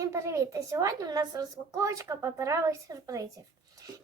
Всім привіт! І сьогодні в нас розпаковочка паперових сюрпризів.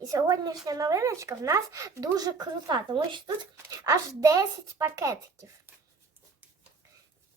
І сьогоднішня новиночка в нас дуже крута, тому що тут аж 10 пакетиків.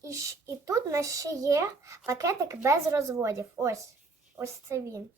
І, і тут у нас ще є пакетик без розводів. Ось. Ось це він.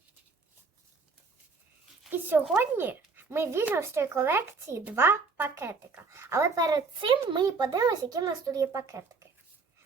І сьогодні ми візьмемо з цієї колекції два пакетика. Але перед цим ми подивимося, які в нас тут є пакетики.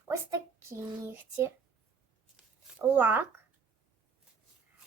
Ось такі нігті лак.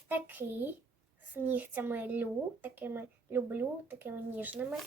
Такий з нігтями лю, такими люблю, такими ніжними.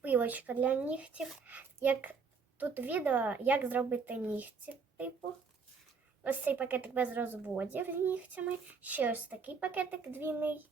Пилочка для нігтів. Як тут відео, як зробити нігті, типу. Ось цей пакетик без розводів з нігтями. Ще ось такий пакетик двійний.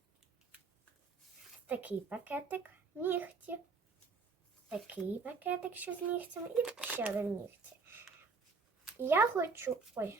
Такий пакетик нігтів. Такий пакетик ще з нігтями. І ще один нігті. Я хочу. Ой,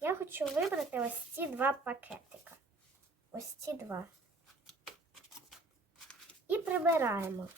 я хочу вибрати ось ці два пакетика. Ось ці два. І прибираємо.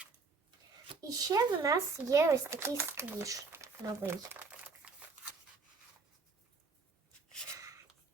І ще в нас є ось такий сквіш новий.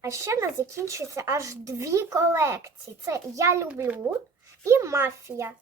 А ще в нас закінчується аж дві колекції. Це Я люблю і мафія.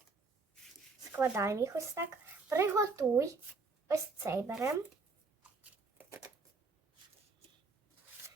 Складаємо їх ось так. Приготуй. Ось цей беремо.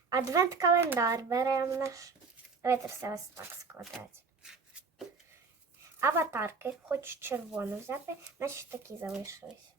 Адвент-календар беремо наш. Давайте все ось так складати. Аватарки, хочу червону взяти, значить такі залишились.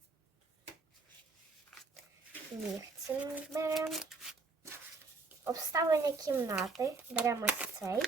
Нігті ми беремо. Обставлення кімнати. Беремо ось цей.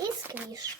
І сквіш.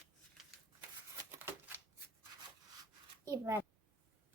І бер-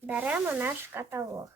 беремо наш каталог.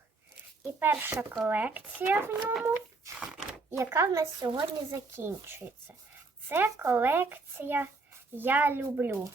І перша колекція в ньому, яка в нас сьогодні закінчується. Це колекція Я люблю.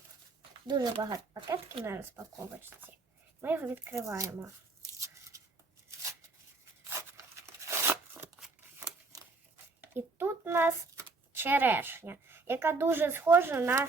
Дуже багато пакетків на розпаковочці. Ми його відкриваємо. І тут у нас черешня, яка дуже схожа на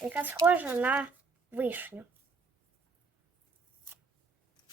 яка схожа на вишню.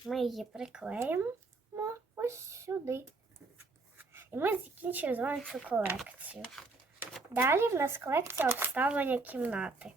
Ми її приклеїмо ось сюди. І ми закінчимо з вами цю колекцію. Далі в нас колекція обставлення кімнати.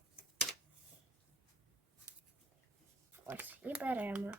Ось і беремо.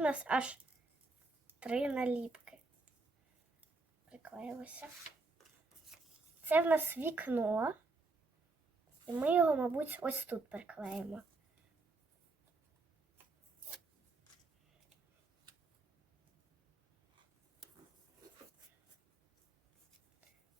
Тут нас аж три наліпки. Приклеїлося. Це в нас вікно. І ми його, мабуть, ось тут приклеїмо.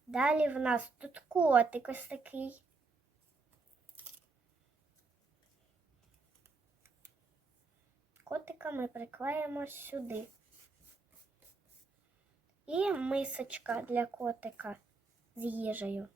Далі в нас тут котик ось такий. Ми приклеїмо сюди. І мисочка для котика з їжею.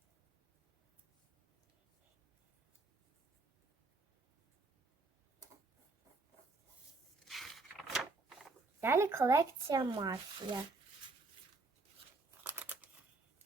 Далі колекція мафія.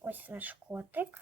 Ось наш котик.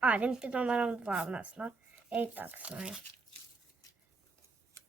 А, він під номером 2 в нас, ну я і так знаю.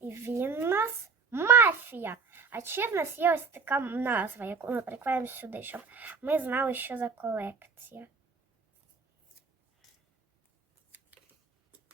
І він у нас мафія. А ще в нас є ось така назва, яку ми приклеїмо сюди, щоб ми знали, що за колекція.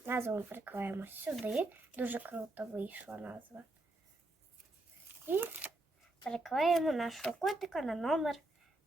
Назву ми приклеїмо сюди. Дуже круто вийшла назва. І приклеїмо нашого котика на номер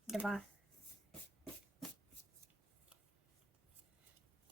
2.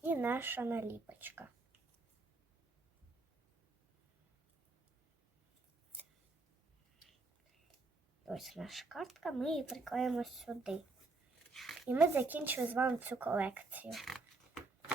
І наша наліпочка. Ось наша картка, ми її приклеїмо сюди. І ми закінчили з вами цю колекцію.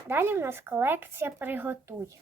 Далі в нас колекція приготуй.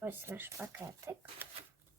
Ось наш пакетик.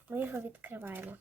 Ми його відкриваємо.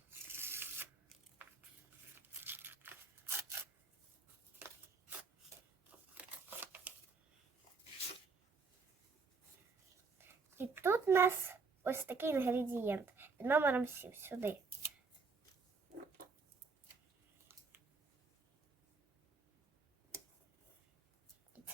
І тут у нас ось такий інгредієнт під номером 7 сюди.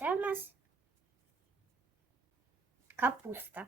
Це в нас капуста.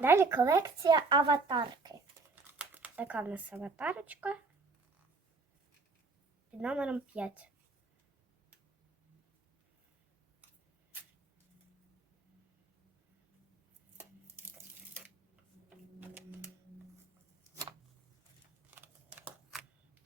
Далі колекція аватарки. Така в нас аватарочка під номером 5.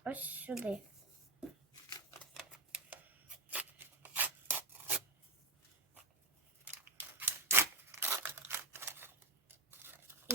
Ось сюди.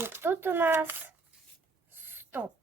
І тут у нас стоп.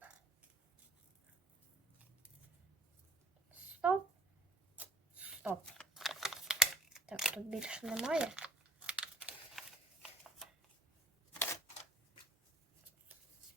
Стоп. Стоп. Так, тут більше немає.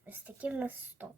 Ось такий в нас стоп.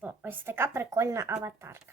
О, ось така прикольна аватарка.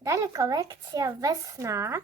Далі колекція весна.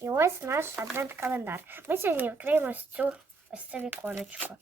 І ось наш адвент-календар. Ми сьогодні відкриємо ось цю ось це віконечко,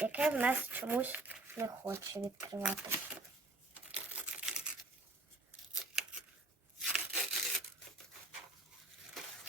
яке в нас чомусь не хоче відкривати.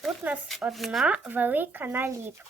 Тут у нас одна велика наліпка.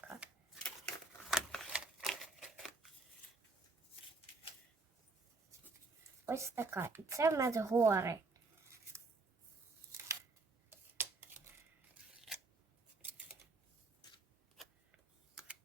Ось така. І це в нас гори.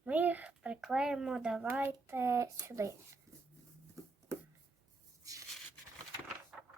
Ми їх приклеїмо давайте сюди.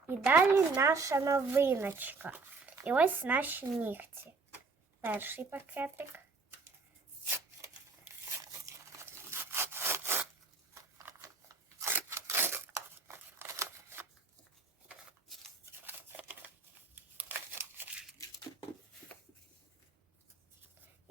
І далі наша новиночка. І ось наші нігті. Перший пакетик.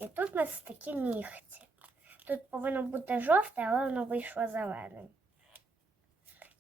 І у нас такі нігті. Тут повинно бути жовте, але воно вийшло зеленим.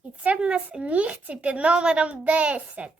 І це в нас нігті під номером 10.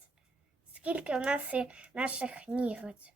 Скільки в нас і наших ніготь,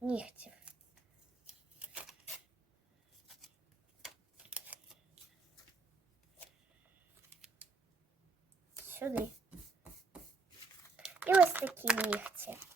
нігтів. Сюди. І ось такі нігті.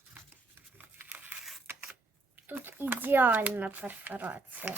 Ідеальна перфорація.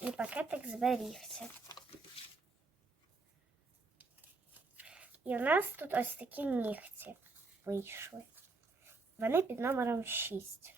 І пакетик зберігся. І у нас тут ось такі нігті вийшли. Вони під номером 6.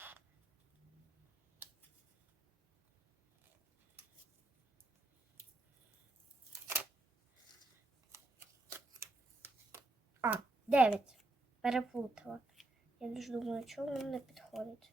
А, 9. Переплутала. Я дуже думаю, чому воно не підходить.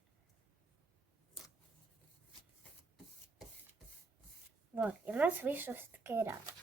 Вот, і в нас вийшов такий ряд.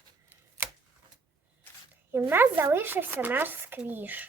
І в нас залишився наш сквіш.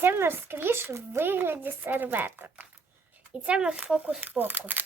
Це в нас сквіш в вигляді серветок. І це в нас фокус-покус.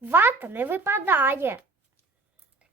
Вата не випадає.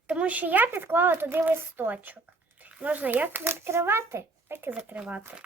Тому що я підклала туди листочок. Можна як відкривати, так і закривати.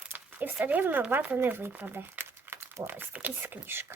І все рівно вата не випаде. О, ось такий сквішка.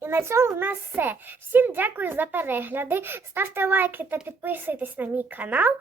І на цьому в нас все. Всім дякую за перегляди. Ставте лайки та підписуйтесь на мій канал.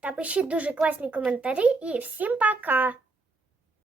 Та пишіть дуже класні коментарі. І всім пока!